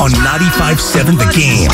on 95.7 The Game.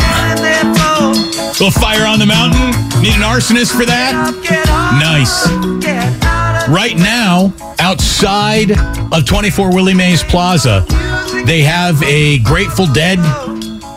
Little fire on the mountain. Need an arsonist for that? Nice. Right now, outside of 24 Willie Mays Plaza, they have a Grateful Dead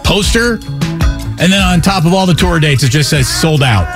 poster, and then on top of all the tour dates, it just says sold out.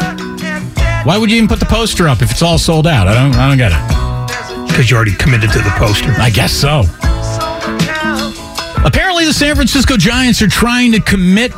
Why would you even put the poster up if it's all sold out? I don't. I don't get it. Because you already committed to the poster. I guess so. Apparently, the San Francisco Giants are trying to commit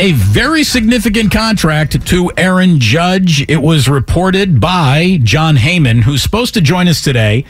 a very significant contract to Aaron Judge. It was reported by Jon Heyman, who's supposed to join us today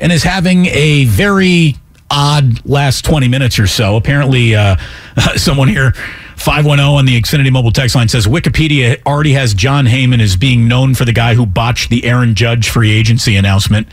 and is having a very odd last 20 minutes or so. Apparently, uh, someone here. 510 on the Xfinity mobile text line says Wikipedia already has Jon Heyman as being known for the guy who botched the Aaron Judge free agency announcement.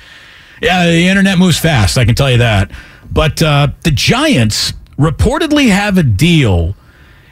Yeah, the internet moves fast, I can tell you that. But uh, the Giants reportedly have a deal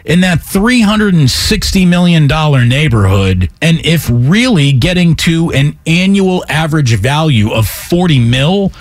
in that $360 million neighborhood. And if really getting to an annual average value of 40 mil,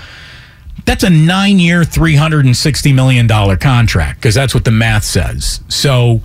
that's a nine year, $360 million contract because that's what the math says. So,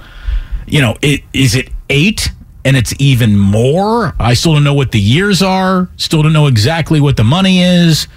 you know, it, is it eight and it's even more? I still don't know what the years are, still don't know exactly what the money is.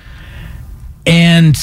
And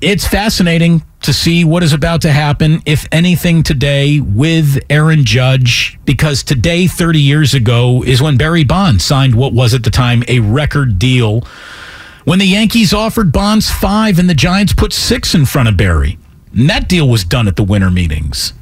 it's fascinating to see what is about to happen, if anything, today with Aaron Judge, because today, 30 years ago, is when Barry Bonds signed what was at the time a record deal. When the Yankees offered Bonds five and the Giants put six in front of Barry. And that deal was done at the winter meetings.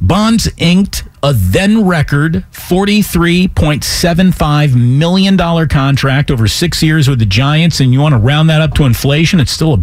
Bonds inked a then record $43.75 million contract over six years with the Giants. And you want to round that up to inflation? It's still a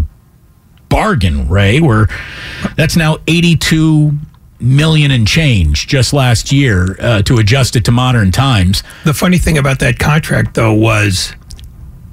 bargain, Ray, where that's now 82 million and change just last year uh, to adjust it to modern times. The funny thing about that contract, though, was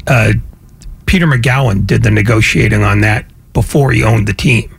uh, Peter Magowan did the negotiating on that before he owned the team.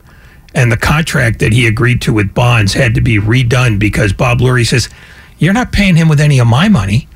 And the contract that he agreed to with Bonds had to be redone because Bob Lurie says, You're not paying him with any of my money.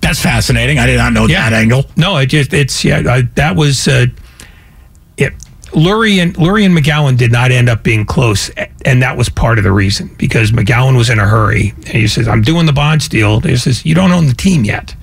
That's fascinating. I did not know Yeah. that angle. No, it just, it's, yeah, I, that was, uh, it. Lurie and, Lurie and Magowan did not end up being close. And that was part of the reason because Magowan was in a hurry. And he says, I'm doing the Bonds deal. He says, You don't own the team yet.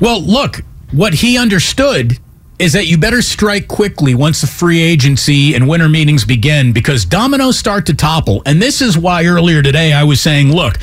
Well, look, what he understood is that you better strike quickly once the free agency and winter meetings begin because dominoes start to topple. And this is why earlier today I was saying, look,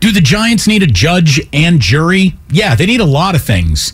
do the Giants need a judge and jury? Yeah, they need a lot of things.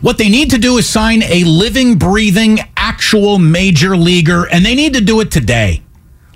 What they need to do is sign a living, breathing, actual major leaguer, and they need to do it today.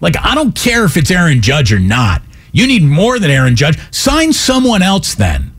Like, I don't care if it's Aaron Judge or not. You need more than Aaron Judge. Sign someone else then.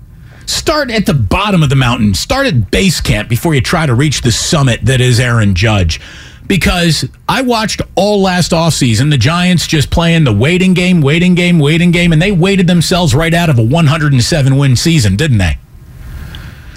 Start at the bottom of the mountain. Start at base camp before you try to reach the summit that is Aaron Judge. Because I watched all last offseason the Giants just playing the waiting game, waiting game, waiting game, and they waited themselves right out of a 107 win season, didn't they?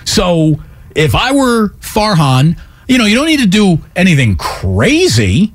So if I were Farhan, you know, you don't need to do anything crazy,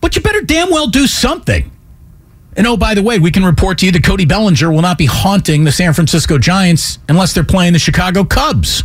but you better damn well do something. And oh, by the way, we can report to you that Cody Bellinger will not be haunting the San Francisco Giants unless they're playing the Chicago Cubs.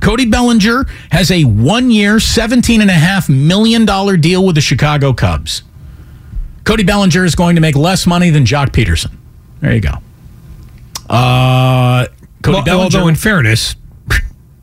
Cody Bellinger has a one year, $17.5 million deal with the Chicago Cubs. Cody Bellinger is going to make less money than Joc Pederson. There you go. Uh, Cody Well, Bellinger. although in fairness,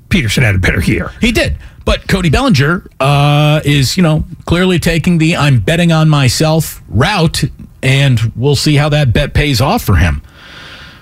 Pederson had a better year. He did. But Cody Bellinger uh, is, you know, clearly taking the I'm betting on myself route, and we'll see how that bet pays off for him.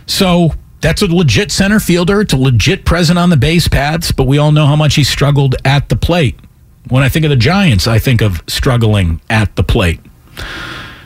So that's a legit center fielder. It's a legit present on the base paths, but we all know how much he struggled at the plate. When I think of the Giants, I think of struggling at the plate.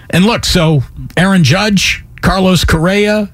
And look, so Aaron Judge, Carlos Correa,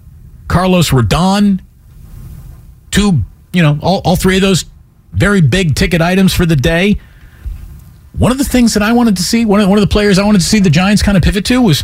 Carlos Rodon, two, you know, all, all three of those very big ticket items for the day. One of the things that I wanted to see, one of, one of the players I wanted to see the Giants kind of pivot to was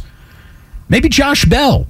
maybe Josh Bell.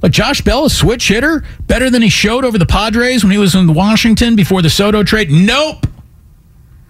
But Josh Bell, a switch hitter, better than he showed over the Padres when he was in Washington before the Soto trade. Nope.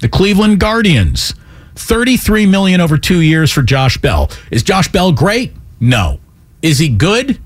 The Cleveland Guardians, 33 million over 2 years for Josh Bell. Is Josh Bell great? No. Is he good?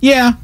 Yeah.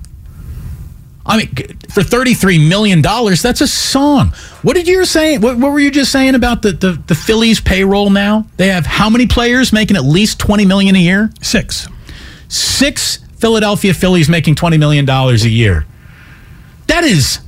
I mean, for $33 million, that's a song. What did you say? What, what were you just saying about the, the, the Phillies payroll now? They have how many players making at least 20 million a year? Six. Six Philadelphia Phillies making $20 million a year. That is,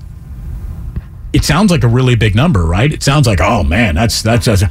it sounds like a really big number, right? It sounds like, oh man, that's, that's, that's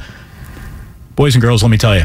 boys and girls, let me tell you.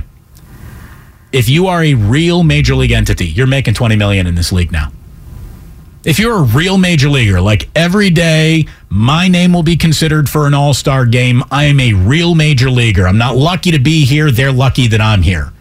If you are a real major league entity, you're making 20 million in this league now. If you're a real major leaguer, like every day, my name will be considered for an all star game. I am a real major leaguer. I'm not lucky to be here. They're lucky that I'm here.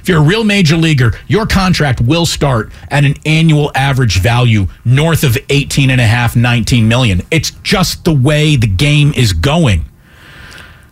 If you're a real major leaguer, your contract will start at an annual average value north of 18 and a half, 19 million. It's just the way the game is going.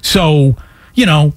So, you know,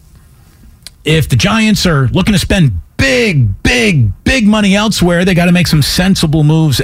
if the Giants are looking to spend big, big, big money elsewhere, they got to make some sensible moves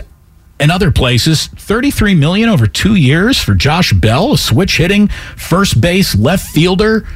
in other places. 33 million over 2 years for Josh Bell, a switch hitting first base left fielder.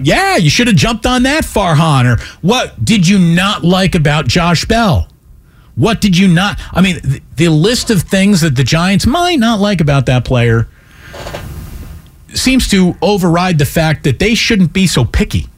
Yeah, you should have jumped on that Farhan or what did you not like about Josh Bell? What did you not I mean the, the list of things that the Giants might not like about that player seems to override the fact that they shouldn't be so picky.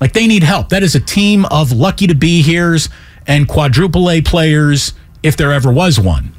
Like they need help. That is a team of lucky to be here's and quadruple A players if there ever was one.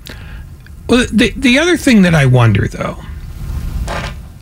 Well, the the other thing that I wonder though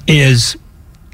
is,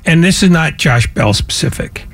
and this is not Josh Bell specific,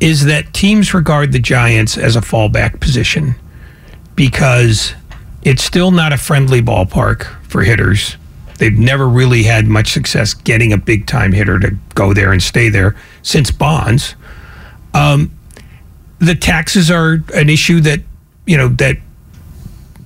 is that teams regard the Giants as a fallback position because it's still not a friendly ballpark for hitters. They've never really had much success getting a big time hitter to go there and stay there since Bonds. Um, the taxes are an issue that you know that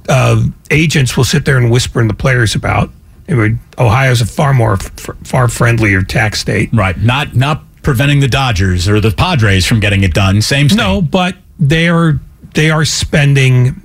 uh, agents will sit there and whisper in the players about. Mean, Ohio's a far more f- far friendlier tax state. Right. Not not preventing the Dodgers or the Padres from getting it done. Same state. No, but they are they are spending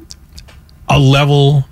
a level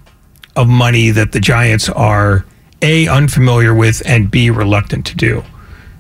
of money that the Giants are a unfamiliar with and b reluctant to do.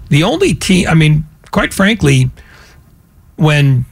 The only team, I mean, quite frankly, when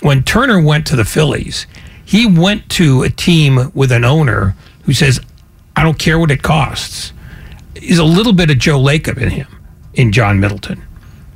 when Turner went to the Phillies, he went to a team with an owner who says, "I don't care what it costs." Is a little bit of Joe Lacob in him, in John Middleton,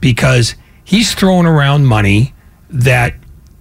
because he's throwing around money that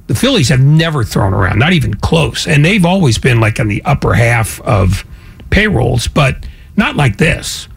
the Phillies have never thrown around, not even close, and they've always been like on the upper half of payrolls, but not like this.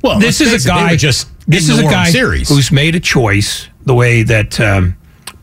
Well, this is a guy. just this is a guy Series. who's made a choice the way that um,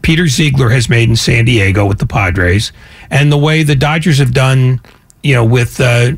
Peter Seidler has made in San Diego with the Padres, and the way the Dodgers have done, you know, with uh,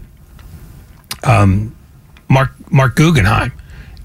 um, Mark Mark Guggenheim.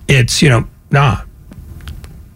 It's you know, nah,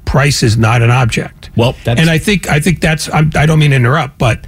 price is not an object. Well, that's, And I think I think that's I'm, I don't mean to interrupt, but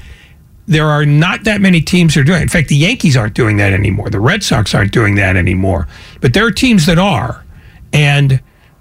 there are not that many teams that are doing. It. In fact, the Yankees aren't doing that anymore. The Red Sox aren't doing that anymore. But there are teams that are, and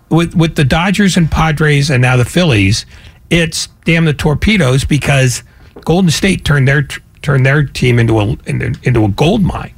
with with the Dodgers and Padres and now the Phillies, it's damn the torpedoes because Golden State turned their turned their team into a into a gold mine,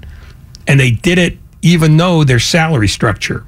and they did it even though their salary structure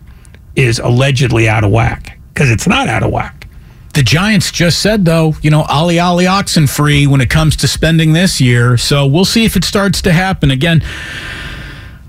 is allegedly out of whack because it's not out of whack. The Giants just said, though, you know, Ali Ali oxen free when it comes to spending this year. So we'll see if it starts to happen. Again,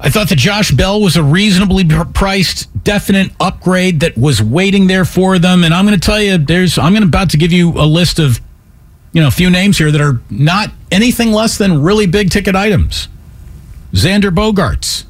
I thought that Josh Bell was a reasonably priced, definite upgrade that was waiting there for them. And I'm going to tell you, there's, I'm going about to give you a list of you know, a few names here that are not anything less than really big ticket items. Xander Bogaerts,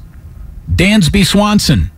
Dansby Swanson,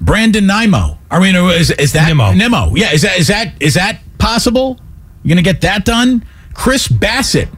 Brandon Nimmo. I mean, is, is that Nimmo. Nimmo? Yeah, is that is that is that possible? You gonna get that done? Chris Bassitt.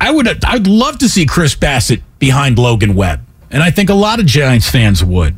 I would I'd love to see Chris Bassitt behind Logan Webb, and I think a lot of Giants fans would.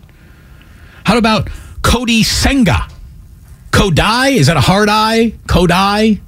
How about Cody Senga? Kodai is that a hard eye? Kodai.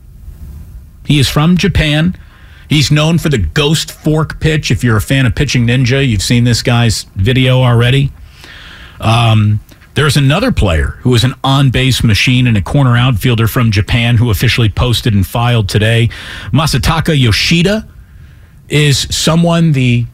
He is from Japan. He's known for the ghost fork pitch. If you're a fan of Pitching Ninja, you've seen this guy's video already. Um, there's another player who is an on base machine and a corner outfielder from Japan who officially posted and filed today. Masataka Yoshida is someone the.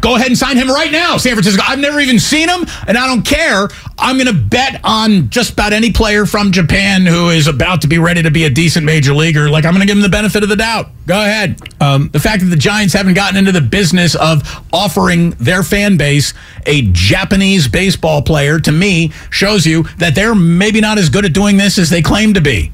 Go ahead and sign him right now, San Francisco. I've never even seen him, and I don't care. I'm going to bet on just about any player from Japan who is about to be ready to be a decent major leaguer. Like, I'm going to give him the benefit of the doubt. Go ahead. Um, the fact that the Giants haven't gotten into the business of offering their fan base a Japanese baseball player, to me, shows you that they're maybe not as good at doing this as they claim to be.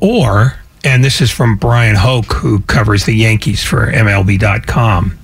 Or, and this is from Bryan Hoch, who covers the Yankees for MLB.com.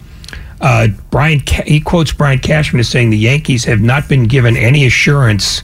Uh, Bryan, he quotes Brian Cashman as saying the Yankees have not been given any assurance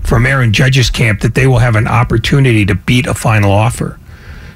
from Aaron Judge's camp that they will have an opportunity to beat a final offer.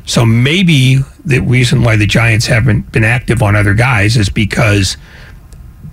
So maybe the reason why the Giants haven't been active on other guys is because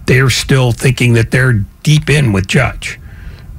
they're still thinking that they're deep in with Judge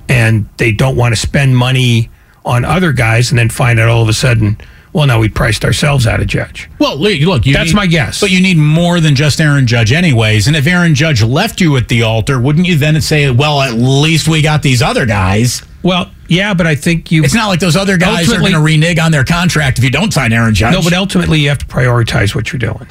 and they don't want to spend money on other guys and then find out all of a sudden, well, now we priced ourselves out of Judge. Well, look, That's need- my guess. But you need more than just Aaron Judge, anyways. And if Aaron Judge left you at the altar, wouldn't you then say, "Well, at least we got these other guys"? Well, yeah, but I think you. It's not like those other guys are going to renege on their contract if you don't sign Aaron Judge. No, but ultimately you have to prioritize what you're doing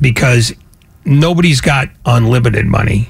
because nobody's got unlimited money.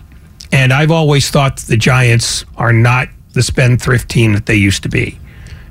And I've always thought the Giants are not the spendthrift team that they used to be.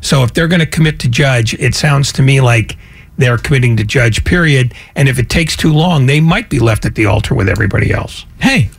So if they're going to commit to Judge, it sounds to me like they're committing to Judge, period. And if it takes too long, they might be left at the altar with everybody else. hey,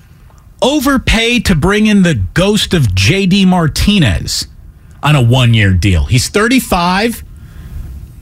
overpay to bring in the ghost of JD Martinez on a one-year deal. He's 35.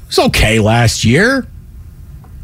It's okay last year.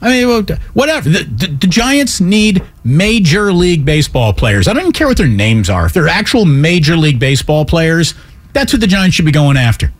I mean, whatever. The, the, the Giants need major league baseball players. I don't even care what their names are. If they're actual major league baseball players, that's what the Giants should be going after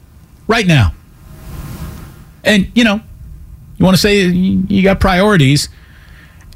right now. And, you know, you want to say you got priorities.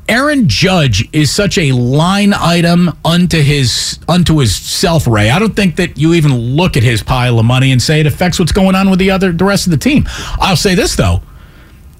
Aaron Judge is such a line item unto his unto his self, Ray. I don't think that you even look at his pile of money and say it affects what's going on with the other the rest of the team. I'll say this though.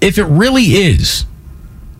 If it really is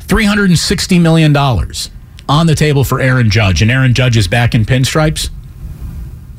$360 million on the table for Aaron Judge, and Aaron Judge is back in pinstripes,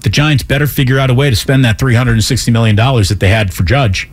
the Giants better figure out a way to spend that $360 million that they had for Judge.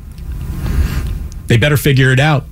They better figure it out.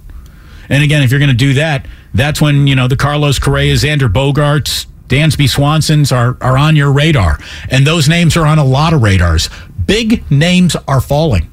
And again, if you're going to do that, that's when, you know, the Carlos Correa, Xander Bogaerts, Dansby Swansons are, are on your radar. And those names are on a lot of radars. Big names are falling,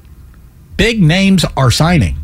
big names are signing.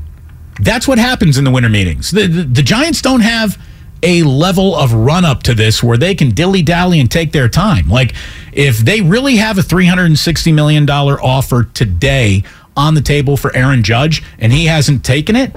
That's what happens in the winter meetings. The, the, the Giants don't have a level of run up to this where they can dilly dally and take their time. Like, if they really have a $360 million offer today on the table for Aaron Judge and he hasn't taken it,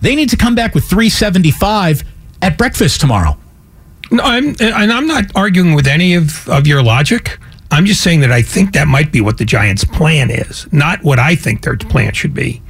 they need to come back with 375 at breakfast tomorrow. No, I'm and I'm not arguing with any of, of your logic. I'm just saying that I think that might be what the Giants' plan is, not what I think their plan should be.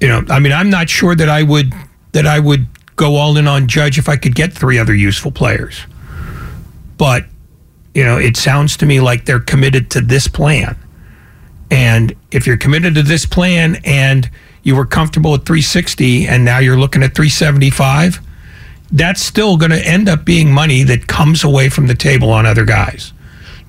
You know, I mean, I'm not sure that I would that I would go all in on Judge if I could get three other useful players. But you know, it sounds to me like they're committed to this plan. And if you're committed to this plan and you were comfortable at 360 and now you're looking at 375, that's still going to end up being money that comes away from the table on other guys.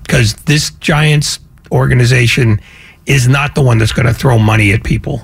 Because this Giants organization is not the one that's going to throw money at people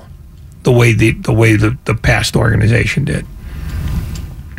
the way the, the way the, the past organization did.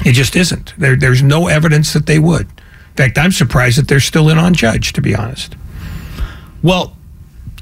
It just isn't. There, there's no evidence that they would. In fact, I'm surprised that they're still in on Judge, to be honest. Well,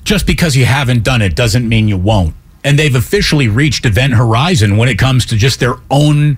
just because you haven't done it doesn't mean you won't. And they've officially reached event horizon when it comes to just their own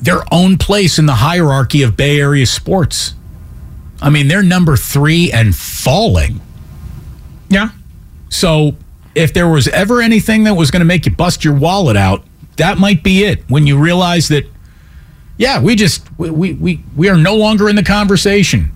their own place in the hierarchy of Bay Area sports. I mean, they're number 3 and falling. Yeah. So if there was ever anything that was going to make you bust your wallet out, that might be it. When you realize that, yeah, we just we we we, we are no longer in the conversation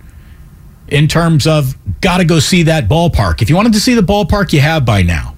in terms of got to go see that ballpark. If you wanted to see the ballpark, you have by now.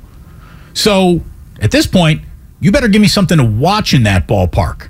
So at this point, you better give me something to watch in that ballpark.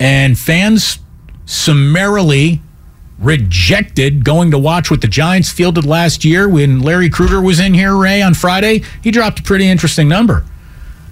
And fans summarily rejected going to watch what the Giants fielded last year when Larry Krueger was in here, Ray, on Friday. He dropped a pretty interesting number.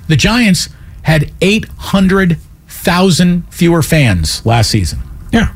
The Giants had 800,000 fewer fans last season. Yeah.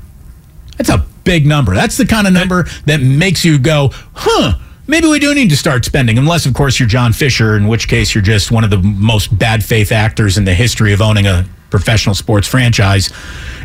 That's a big number. That's the kind of number that makes you go, huh, maybe we do need to start spending. Unless, of course, you're John Fisher, in which case you're just one of the most bad faith actors in the history of owning a professional sports franchise.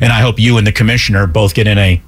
And I hope you and the commissioner both get in a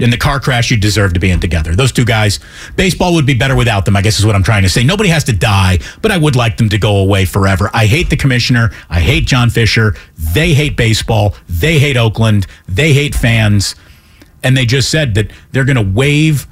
in the car crash you deserve to be in together. Those two guys, baseball would be better without them, I guess is what I'm trying to say. Nobody has to die, but I would like them to go away forever. I hate the commissioner. I hate John Fisher. They hate baseball. They hate Oakland. They hate fans. And they just said that they're going to waive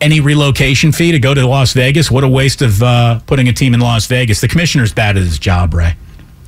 any relocation fee to go to Las Vegas. What a waste of uh, putting a team in Las Vegas. The commissioner's bad at his job, Ray.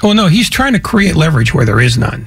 Oh, no, he's trying to create leverage where there is none.